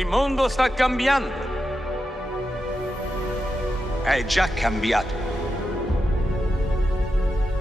Il mondo sta cambiando. È già cambiato.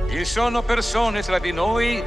Ci sono persone tra di noi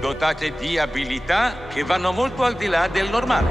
dotate di abilità che vanno molto al di là del normale.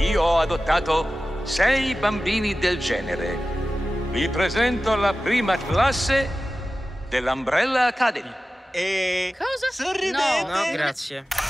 Io ho adottato sei bambini del genere. Vi presento la prima classe dell'Umbrella Academy. E... Cosa? Sorridete! No. No, grazie.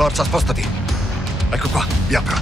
Forza, spostati. Ecco qua, vi apro.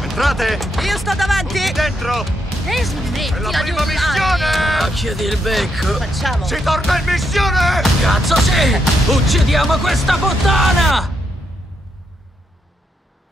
Entrate! Io sto davanti! Dentro! E smettila È la prima missione! Occhio di il becco. Facciamo. Si torna in missione! Cazzo sì! Uccidiamo questa puttana!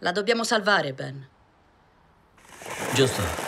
La dobbiamo salvare, Ben. Giusto.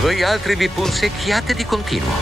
Voi altri vi punzecchiate di continuo.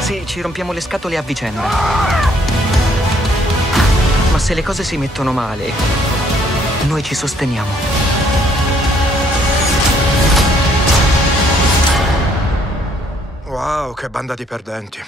Sì, ci rompiamo le scatole a vicenda. Ma se le cose si mettono male, noi ci sosteniamo. Wow, che banda di perdenti.